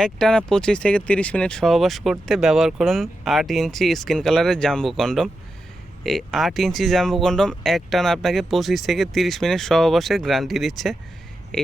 এক টানা পঁচিশ থেকে তিরিশ মিনিট সহবাস করতে ব্যবহার করুন আট ইঞ্চি স্কিন কালারের জাম্বু কন্ডম। এই আট ইঞ্চি জাম্বু কন্ডম এক টানা আপনাকে পঁচিশ থেকে তিরিশ মিনিট সহবাসের গ্যারান্টি দিচ্ছে।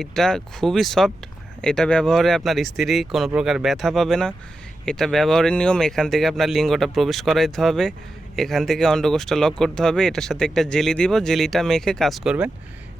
এটা খুবই সফট। এটা ব্যবহারে আপনার স্ত্রী কোনো প্রকার ব্যথা পাবে না। এটা ব্যবহারের নিয়ম, এখান থেকে আপনার লিঙ্গটা প্রবেশ করাইতে হবে। এখান থেকে অন্ডকোষটা লক করতে হবে। এটার সাথে একটা জেলি দিব। জেলিটা মেখে কাজ করবেন।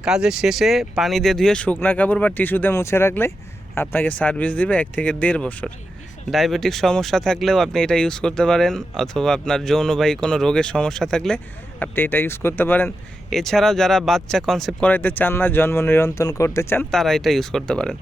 কাজের শেষে পানি দিয়ে ধুয়ে শুকনা কাপড় বা টিস্যু দিয়ে মুছে রাখলে আপনাকে সার্ভিস দিবে এক থেকে দেড় বছর। ডায়াবেটিক সমস্যা থাকলেও আপনি এটা ইউজ করতে পারেন, অথবা আপনার যৌনবাহী কোনো রোগের সমস্যা থাকলে আপনি এটা ইউজ করতে পারেন। এছাড়াও যারা বাচ্চা কনসেপ্ট করাইতে চান না, জন্ম নিয়ন্ত্রণ করতে চান, তারা এটা ইউজ করতে পারেন।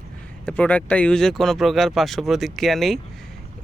এই প্রোডাক্টটা ইউজে কোনো প্রকার পার্শ্ব প্রতিক্রিয়া নেই।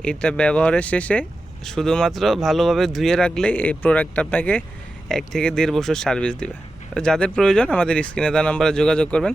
এটা ব্যবহারের শেষে শুধুমাত্র ভালোভাবে ধুয়ে রাখলেই এই প্রোডাক্টটা আপনাকে এক থেকে দেড় বছর সার্ভিস দিবে। যাদের প্রয়োজন আমাদের স্ক্রিনে দেওয়া নাম্বারে যোগাযোগ করবেন।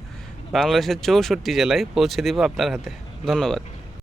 বাংলাদেশের চৌষট্টি জেলায় পৌঁছে দিব আপনার হাতে। ধন্যবাদ।